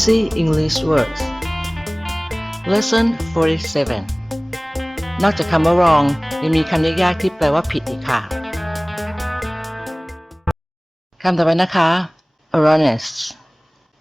Easy English Words Lesson 47 นอกจากคำว่า wrong ยังมีคำยากๆที่แปลว่าผิดอีกค่ะ คำต่อไปนะคะ erroneous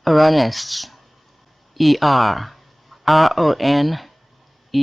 erroneous e r r o n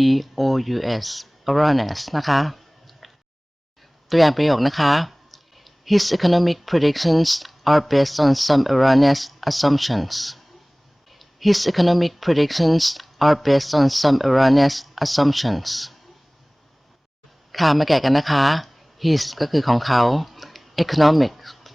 e o u s erroneous นะคะ ตัวอย่างประโยคนะคะ His economic predictions are based on some erroneous assumptions. His economic predictions are based on some erroneous assumptions. ค่ะมาแกะกันนะคะ his ก็คือของเขา economic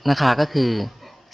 นะคะก็คือ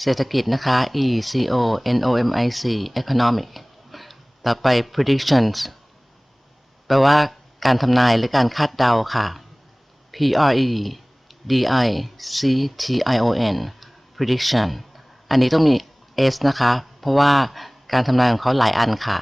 เศรษฐกิจนะคะ e c o n o m i c economic ต่อไป predictions แปลว่าการทำนายหรือการคาดเดาค่ะ p r e d i c t i o n prediction อันนี้ต้องมี s นะคะ เพราะว่า การทำนายของเขาหลายอันค่ะ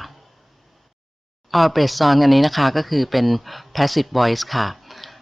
or based on อันนี้นะคะก็คือเป็น passive voice ค่ะ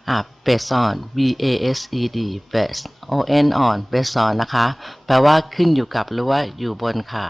อ่า based on b a s e d based o n on based on นะคะ แปลว่าขึ้นอยู่กับหรือว่าอยู่บนค่ะ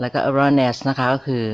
แล้วก็ erroneous นะคะก็คือ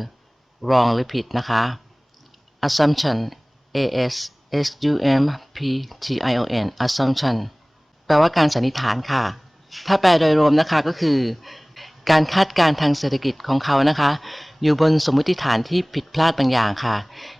wrong หรือผิดนะคะ assumption a s s u m p t i o n assumption แปลว่าการสันนิษฐานค่ะ ถ้าแปลโดยรวมนะคะก็คือ การคาดการณ์ทางเศรษฐกิจของเขานะคะ อยู่บนสมมติฐานที่ผิดพลาดบางอย่างค่ะ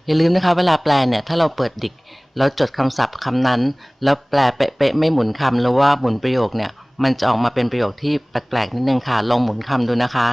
อย่าลืมนะคะ เวลาแปลเนี่ยถ้าเราเปิดดิกแล้วจดคำศัพท์คำนั้น แล้วแปลเป๊ะๆไม่หมุนคำหรือว่าหมุนประโยคเนี่ยมันจะออกมาเป็นประโยคที่แปลกๆนิดนึงค่ะ ลองหมุนคำดูนะคะ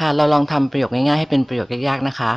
ค่ะเราลองทำประโยคง่ายๆให้เป็นประโยคยากๆนะคะ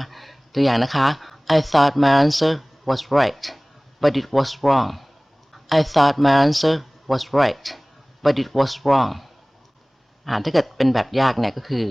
ตัวอย่างนะคะ I thought my answer was right but it was wrong I thought my answer was right but it was wrong ถ้าเกิดเป็นแบบยากเนี่ยก็คือ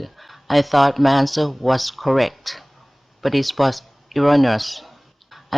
I thought my answer was correct but it was erroneous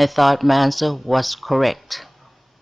I thought my answer was correct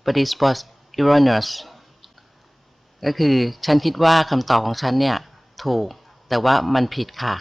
but it was erroneous ก็คือฉันคิดว่าคำตอบของฉันเนี่ย ถูกแต่ว่ามันผิดค่ะ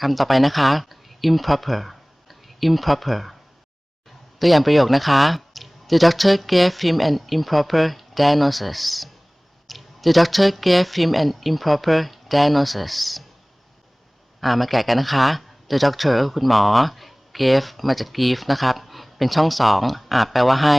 คำต่อไปนะคะ improper improper ตัวอย่างประโยคนะคะ The doctor gave him an improper diagnosis The doctor gave him an improper diagnosis อ่ามาแกะกันนะคะ The doctor คุณหมอ gave มาจาก give นะครับ เป็นช่องสองอ่าแปลว่าให้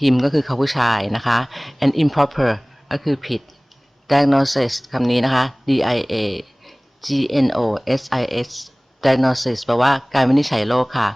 him ก็คือเขาผู้ชายนะคะ and improper ก็คือผิด diagnosis คำนี้นะคะ d i a g n o s i s diagnosis แปลว่าการวินิจฉัยโรคค่ะ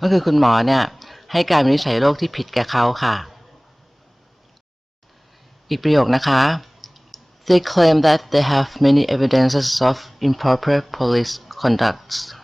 ก็คือคุณหมอเนี่ย ให้การวินิจฉัยโรคที่ผิดแก่เขาค่ะ อีกประโยคนะคะ They claim that they have many evidences of improper police conduct.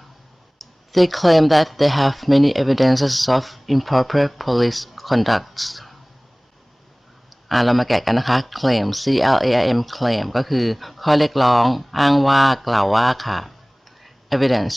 They claim that they have many evidences of improper police conduct. อ่าเรามาแกะกันนะคะ claim c l a i m claim ก็คือข้อเรียกร้อง อ้างว่ากล่าวว่าค่ะ evidence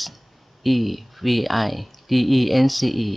e v i d e n c e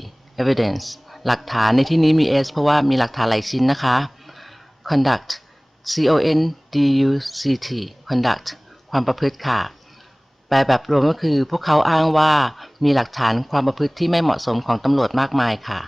evidence หลักฐานในที่นี้มี s เพราะว่ามีหลักฐานหลายชิ้นนะคะ conduct c o n d u c t conduct ความประพฤติค่ะ แปลแบบรวมก็คือ พวกเขาอ้างว่ามีหลักฐานความประพฤติที่ไม่เหมาะสมของตำรวจมากมายค่ะ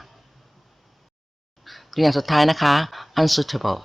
ตัวอย่างสุดท้ายนะคะ unsuitable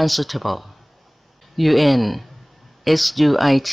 unsuitable u n s u i t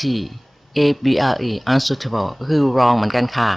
a b l e unsuitable คือ wrong เหมือนกันค่ะ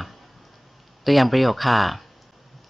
ตัวอย่างประโยคค่ะ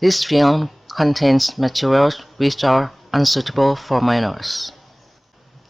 This film contains materials which are unsuitable for minors.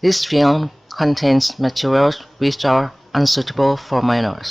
This film contains materials which are unsuitable for minors.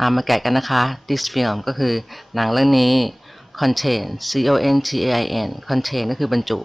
อามาแกะกันนะคะ This film ก็คือหนังเรื่องนี้ contain c o n t a i n contain ก็คือบรรจุ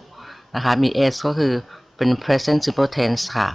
นะคะ มี s ก็คือเป็น present simple tense ค่ะ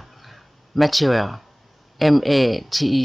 material m a t e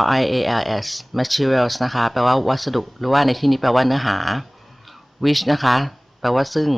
r i a l s materials นะคะ แปลว่าวัสดุ หรือว่าในที่นี้แปลว่าเนื้อหา which นะคะ แปลว่าซึ่ง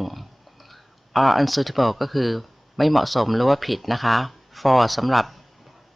are unsuitable ก็คือ ไม่เหมาะสมหรือว่าผิดนะคะ for สำหรับ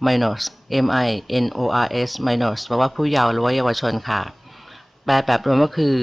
minors m i n o r s minors แปลว่าผู้เยาว์หรือว่าเยาวชนค่ะ แปลแบบรวมก็คือ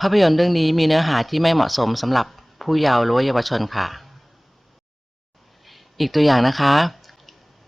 ภาพยนตร์เรื่องนี้มีเนื้อหาที่ไม่เหมาะสมสำหรับผู้เยาว์หรือว่าเยาวชนค่ะ อีกตัวอย่างนะคะ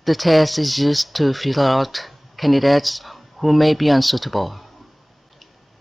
The test is used to filter out candidates who may be unsuitable.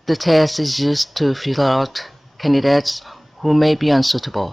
The test is used to filter out candidates who may be unsuitable.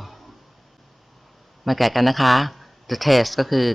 มาแกะกันนะคะ The test ก็คือ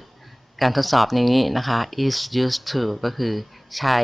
การทดสอบในี้นะคะ is used to ก็คือใช้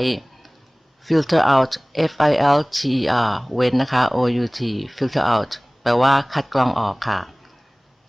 filter out f i l t e r เว้นนะคะ o u t filter out แปลว่าคัดกรองออกค่ะ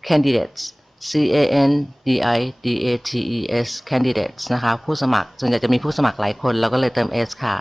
candidates c a n d i d a t e s candidates นะคะ ผู้สมัคร ส่วนใหญ่จะมีผู้สมัครหลายคนเราก็เลยเติม s ค่ะ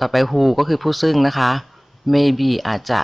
ต่อไป who ก็คือผู้ซึ่งนะคะ maybe อาจจะ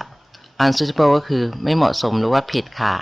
unsuitable ก็คือไม่เหมาะสมหรือว่าผิดค่ะ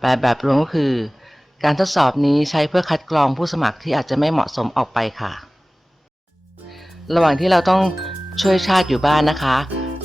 แปลแบบรวมก็คือ การทดสอบนี้ใช้เพื่อคัดกรองผู้สมัครที่อาจจะไม่เหมาะสมออกไปค่ะ ระหว่างที่เราต้องช่วยชาติอยู่บ้านนะคะ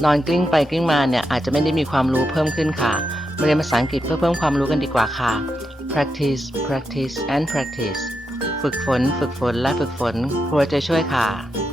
นอนกลิ้งไปกลิ้งมาเนี่ยอาจจะไม่ได้มีความรู้เพิ่มขึ้นค่ะมาเรียนภาษาอังกฤษเพื่อเพิ่มความรู้กันดีกว่าค่ะ practice practice and practice ฝึกฝน ฝึกฝน และฝึกฝนครูจะช่วยค่ะ